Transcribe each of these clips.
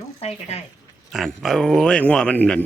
ลงไปก็ได้อ่านโอ้ยงัวมันนั่น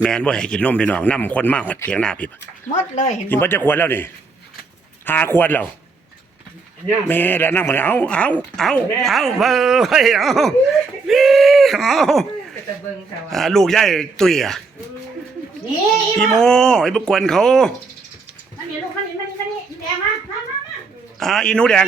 แม่นบ่ให้กินนมพี่น้องนํคนมาหอดเถียงหน้าพี่หมดเลยเห็นกินบ่บ่จะขวดแล้วนี่หาขวดแล้วเนี่ยแม่แล้วนั่งมาเอาเอาเอาเอาเบ้ยเอานี่เอาจะเบิ่งเขาอ่าลูกยายตุ้ยอะนี่อีโมไอ้บกวนเขามันนี่ลูกมันนี่มันนี่มันนี่แดงมามามามาอ่าอีหนูแดง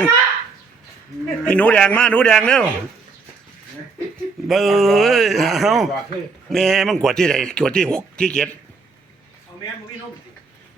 อีหนูแดงมาหนูแดงเร็ว เบ้ยเอาบอกคือแม่มันกวดที่ไหนกวดที่หกที่เจ็ด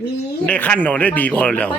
มีได้ขั้นเนาะได้ดีกว่าแล้ว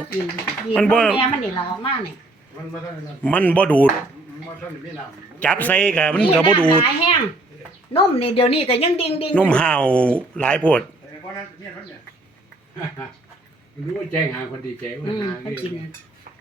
มันบ่แม่มันนี่เราออกมานี่มันมาท่านนั้นมันบ่ดูดมาท่านไม่นำจับใส่กับมันก็บ่ดูดหลายแห้งนมนี่เดี๋ยวนี้ก็ยังดิ่งดิ่งนมห่าวหลายโพดเพราะนั้นเนี่ยมันเนี่ยรู้ว่าแจ้งหาคนดีแจ้งว่าอืมหา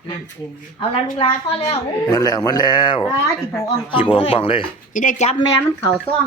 มันกินนั่นเอาละลูกหลานพอแล้วมันแล้วมันแล้วลาที่โผอ่องกี่โมงบ้องเลยจะได้จับแม่มันเข่าซ่อง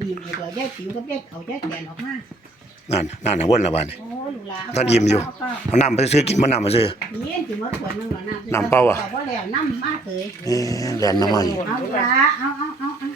บีบเลยตัวแยกผิวกับแยกเขาแยกแขนออกมานั่นนั่นน่ะวนละบาดนี่โอ้ลูกหลานท่านยิ้มอยู่เอาน้ำไปซื้อกินมันน้ำมาซื้อนี่สิมาขวดนึงแล้วน้ำน้ำเปล่าอะบอกว่าแล้วน้ำมากเลยเอ๊ะแลนน้ำมาอีกเอาลูกหลานเอาเอาเอาเอา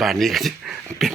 บ้านนี้ก็สิเป็น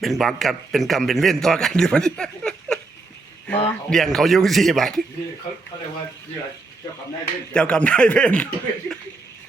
เป็นบางกับเป็นกรรมเป็นเวรต่อกันอยู่มัน บ่เลี้ยงเขาอยู่สี่บาทนี่เขาเขาเรียกว่าเจ้าคำนายเล่นเจ้ากรรมนายเวร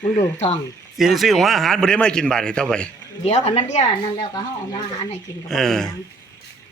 มึงดูทอง สิได้ซื้อหัวอาหารบ่ได้มากินบาทนี่เท่าไป เดี๋ยวคันมันเดียวนั่นแล้วก็เฮาเอามาหาให้กินกับเออ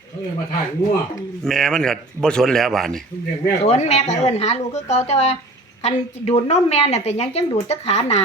เขาเลยมาถ่ายงัวแม่มันก็บ่สนแล้วบาทนี่ทุกอย่างแม่สวนแม่ก็เอิ้นหาลูกคือเก่าแต่ว่าคันดูดนมแม่น่ะเป็นหยังจังดูดแตะขาหน้า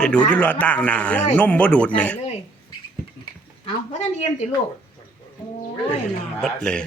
ไปดูที่รอดตั้งหน้า นมบ่ดูดนี่ ได้เลยเอาบ่ทันเยี่ยมติลูก โอ้ยเนาะเบิดเลย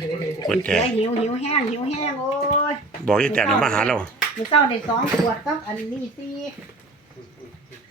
เบิดเสืแท้อหิวหิวแห้งหิวแห้งโอ้ยบอกอีแต่นมาหาเรามื้อเช้าได้สองขวดครับอันนี้สี่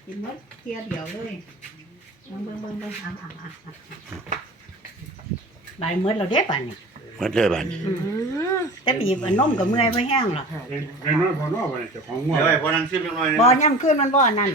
กินหมดเทียเดียวเลยเบิ่งเบิ่งเบิ่งเบิ่งอะอะอะอะใบหมดเราเด้ป่านนี้เบิดเลยบาทนี่อืมแต่ปีบนมก็เมื่อยบ่แห้งหรอกเป็นเป็นน้อยพอน้อยวันเจ้าของงัวเดี๋ยวไอ้พอนั่งซิมยังน้อยบ่ย่ำขึ้นมันบ่นั่น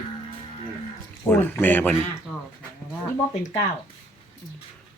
โอ้ยแม่เพิ่นนี่บ่เป็นก้า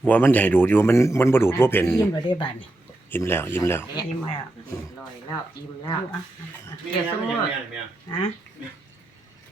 วว่ามันใหญ่ดูดอยู่มันมันบ่ดูดบ่เป็นยิ้มก็ได้บาดนี่อิ่มแล้วอิ่มแล้วยิ้มแล้วลอยแล้วอิ่มแล้วเอาอะเมียไม่ใช่เมียเมียฮะ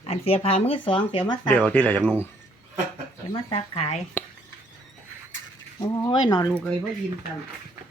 อันเสียผ้ามือสองเสียมาซักเดี๋ยวที่ไหนจังนุ่งเสียมาซักขาย โอ้ยนอนลูกเอ้ยบ่ยิ้มซ้ํ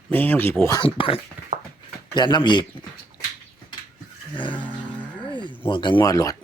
แม่ขี่ผัวไปแล่นน้ำอีกเอ้ยง่วงกังง่วงหลอด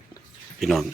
พี่น้อง